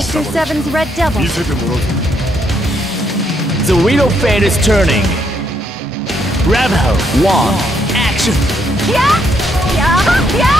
Sector 7's Red Devil. The Reno fan is turning. Bravo, One action. Yeah? Yeah? Yeah?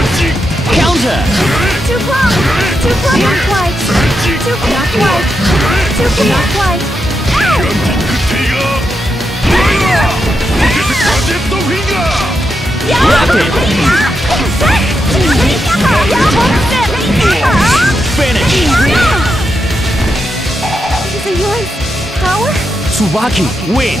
Tsubaki win!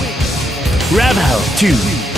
Bravo 2!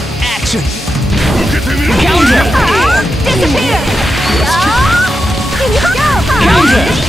action! Counter! Disappear! Counter!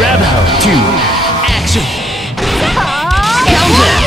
Grab out, two, action! Counter!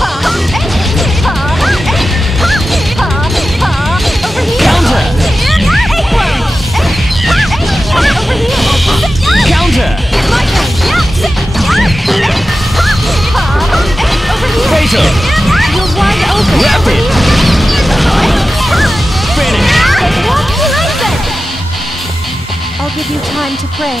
I'll give you time to pray.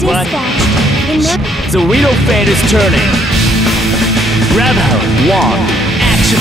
What? Dispatched. In that The Reno fan is turning. Grabho 1. Action.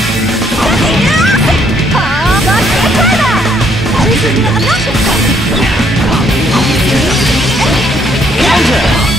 Counter!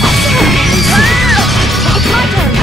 My turn!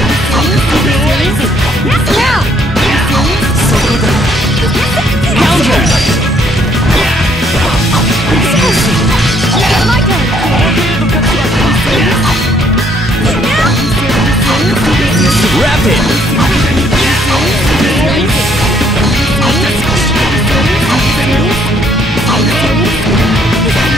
Yes, now!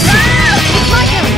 It's my!